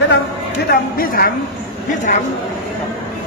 พี่ดำพี่ดำพี่ถามพี่ถาม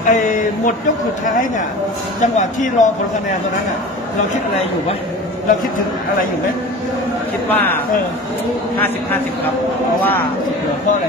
ไอ้หมดยกสุดท้ายเนี่ยจังหวะที่รอผลคะแนนตรงนั้นอะ เราคิดอะไรอยู่ไหมเราคิดถึงอะไรอยู่ไหมคิดว่า เออ50 50 ครับ เพราะว่าเพราะอะไร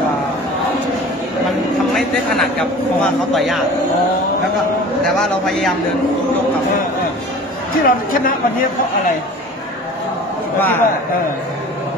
เอ่อมันทำไม่ได้ถนัดครับเพราะว่าเขาต่อยยาก อ๋อแล้วก็แต่ว่าเราพยายามเดินทุกยกครับ เออเออที่เราชนะวันนี้เพราะอะไรว่า คิดเออ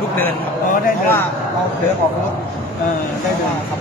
ลูกเดินครับ อ๋อได้เพเดิน ราะว่า เราเดินออกรถเออได้เดินครับ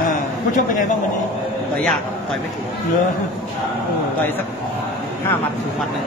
อ่าผู้ชมเป็นไงบ้างวันนี้ต่อยยากครับต่อยไม่ถูกเหลือเออต่อยสักห้าหมัดถึงหมัดหนึ่ง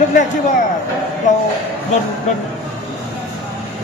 ยกแรกที่ว่าเราโดนโดน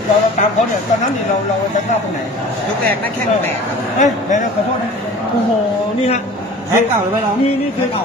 เราเราตามเขาเนี่ยตอนนั้นนี่เราเราไปก้าวตรงไหนยกแรกนั่นแข้งแตกครับเอ้ยเดี๋ยวนะขอโทษนะโอ้โหนี่ฮะแพ้เก่าหรือไม่น้องนี่นี่คือแพ้เก่า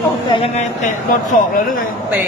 เอ้าแต่ยังไงเตะโดนศอกเลยหรือไงเตะ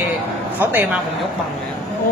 เขาเตะมาผมยกบังเลยครับโอ้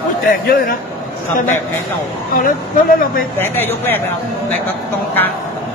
โหแตกเยอะเลยนะ ครับใช่ไหมแตกแพ้เก่าเอาแล้วแล้วแล้วเราไปแตกได้ยกแรกเลยครับแต่ก็ตรงกลาง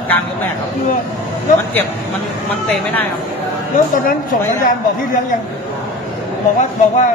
กลางยกแรกครับคือว่าแล้วมันเจ็บมันมันเตะไม่ได้ครับแล้วตอนนั้นส่งสัญญาณบอกที่เลี้ยงยัง บอกว่าบอกว่า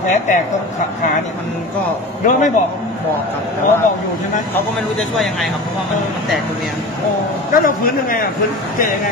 แผลแตกตรงขาขาเนี่ยมันก็โดนไม่บอกบอกครับแต่อ๋อว่าบอกอยู่ใช่ไหมเขาก็ไม่รู้จะช่วยยังไงครับเพราะว่ามันมันแตกตรงเนี้ยโอ้แล้วเราฟื้นยังไงอะฟื้นเตะยังไง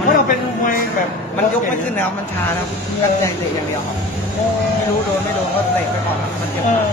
เพราะเราเป็นมวยแบบมันยกไม่ขึ้นแล้วมันชาแล้วก็ใจเตะอย่างเดียวครับโอ้ไม่รู้โดนไม่โดนก็เตะไปก่อนครับมันเจ็บเออ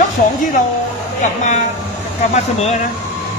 ยกสองที่เรากลับมากลับมาเสมอนะ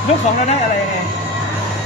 ยกสองเราได้อะไรไง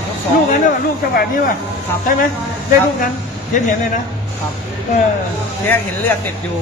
ยกสองลูกนั้นน่ะลูกจังหวะนี้ว่ะครับใช่ไหมได้ครับลูกนั้นเห็นเห็นเลยนะครับเออทีแรกเห็นเลือดติดอยู่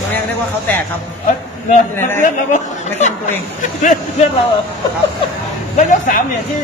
ตรงนี้นึกว่าเขาแตกครับเออเลือดเลือดเราไม่กินตัวเองเลือดเลือดเราเหรอครับแล้วยกสามเนี่ยที่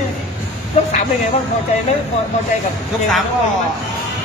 ยกสามเป็นไงบ้างพอใจไหมพอพอใจกับยกสามก็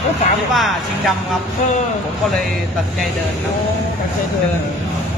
ยกสามคิดว่าชิงดำครับเออผมก็เลยตัดสินใจเดินครับโอ้ตัดใจเดิเดินน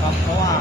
ครับเพราะว่า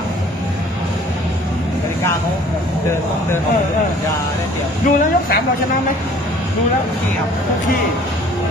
นาฬิกาเขาเดินต้องเดินออกอย่าได้เปรียบดูแล้วยกสามเราชนะไหมดูแล้วที่ครับคู่ขี้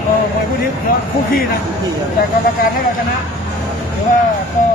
เออมวยคู่นี้เนาะคู่ขี้นะคู่ขี้ครับแต่กรรมการให้เราชนะหรือว่าก็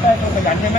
ได้ตัวขยันใช่ไหม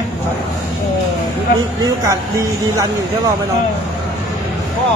เออดูแล้วมีมีโอกาสดีดีลุ้นอยู่ใช่ป่ะไม่เอน้องอ ก็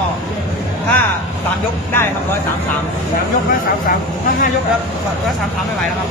ถ้าสามยกได้ครับร้อยสามสามสามยกนะสามสามถ้าห้ายกครับร้อยสามสามไม่ไหวแล้วครับ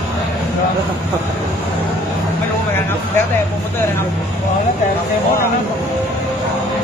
ไม่รู้เหมือนกันครับ แล้วแต่โปรโมเตอร์นะครับอ๋อแล้วแต่เซมอสนะ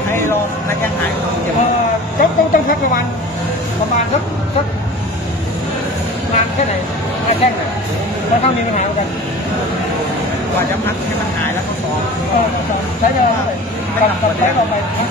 ให้รอหน้าแข้งหายก่อนเจ็บเออต้องต้องต้องพักประมาณประมาณสักสักนานแค่ไหนนานแค่ไหนแล้วถ้ามีปัญหาเหมือนกันกว่าจะพักให้มันหายแล้วก็ซ้อมเออใช้เวลาเท่าไหร่กลับกลับใช้ต่อไปนะ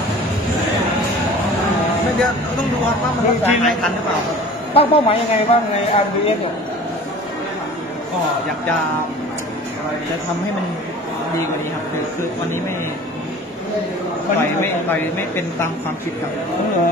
ไม่เดี๋ยวต้องดูครับว่ามันจะหายทันหรือเปล่าครับตั้งเป้าหมายยังไงบ้างใน RBS เนี่ยก็อยากจะจะทำให้มันดีกว่านี้ครับคือคือวันนี้ไม่ต่อยไม่ต่อยไม่เป็นตามความคิดครับเออเหรอ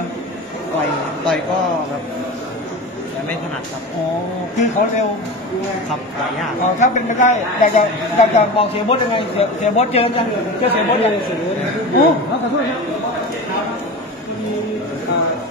ต่อยต่อยก็แบบแต่ไม่ถนัดครับอ๋อคือเขาเร็วครับต่อยยากอ๋อถ้าเป็นไม่ได้อยากจะอยากจะบอกเสียบดยังไงเสียเสียบดเจอกันเจอเสียบดยังโอ้ขอโทษครับ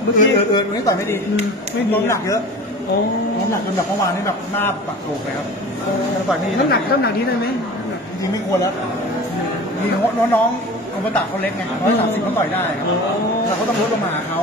เมื่อกี้เออเออวันนี้ต่อยไม่ดีไม่ดีน้ำหนักเยอะโอ้น้ำหนักจนแบบเมื่อวานนี่แบบหน้าปักโขกเลยครับต่อยไม่ดีน้ำหนักน้ำหนักนี้ได้ไหม จริงไม่ควรแล้วมีน้องๆอมตะเขาเล็กไงร้อยสามสิบเขาต่อยได้ครับเราก็ต้องลดลงมาหาเขา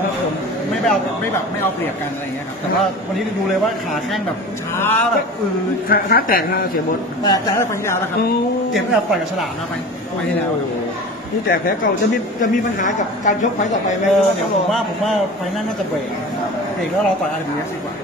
ไม่ไปเอาไม่แบบไม่เอาเปรียบกันอะไรอย่างเงี้ยครับแต่ว่าวันนี้ดูเลยว่าขาแข้งแบบช้าแบบอือขาขาแตกนะเสียบดแต่แต่ได้ไฟที่แล้วนะครับโอ้เจ็บตั้งแต่ต่อยกับฉลามนะไปไปที่แล้ว นี่แต่แผลเก่าจะมีจะมีปัญหากับการชกไฟต์ต่อไปไหมเออเดี๋ยวผมว่าผมว่าไฟนั่นน่าจะเบรกเบรกแล้วเราต่อยอาร์บีเอสดีกว่า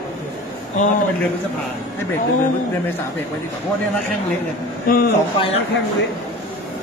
อ๋อน่าจะเป็นเดือนพฤษภาให้เบรกเดือนเดือนเดือนเมษาเบรกไว้ดีกว่าเพราะว่าเนี่ยนักแข้งเล็กเลยเออสองไฟต์แล้วแข้งแตก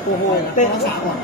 โอ้โหเตะเตะรักษาก่อน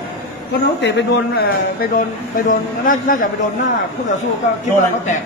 ก็น้องเตะไปโดนเอ่อไปโดนไปโดนน่าน่าจะไปโดนหน้าผู้ต่อสู้ก็คิดว่าเขาแตก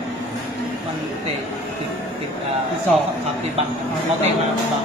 มันเตะติดติดติดศอกครับติดบังเราเตะมาบัง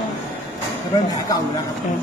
จะเป็นแผลเก่าอยู่แล้วครับอืม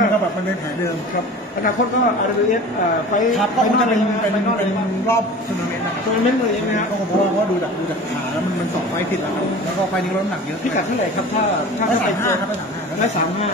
มันก็แบบมันเป็นแผลเดิมครับอนาคตก็ RWS เอ่อไฟต์ครับก็คงจะเป็นเป็น final เป็นรอบทัวร์นาเมนต์นะครับทัวร์นาเมนต์เลยใช่ไหมครับก็เพราะว่าเพราะว่าดูจากดูจากขาแล้วมันมันสองไฟต์ติดแล้วครับแล้วก็ไฟต์นี้ลดน้ำหนักเยอะพิกัดเท่าไหร่ครับถ้าถ้าร้อยสามห้าครับร้อยสามห้าร้อยสามห้า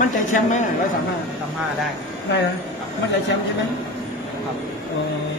มั่นใจแชมป์ไหมร้อยสามห้าทำห้าได้ได้นะมั่นใจแชมป์ใช่ไหมครับเออ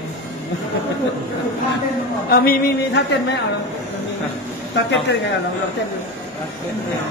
เอามีมีมีท่าเต้นไหมเอาเรามีไหมท่าเต้นเต้นยังไงเราเราเต้นเต้นยังไง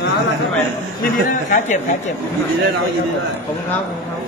อ๋อเราทำไมยินดีนะขาเจ็บขาเจ็บยินดีด้วยน้องยินดีด้วยผมครับผมครับ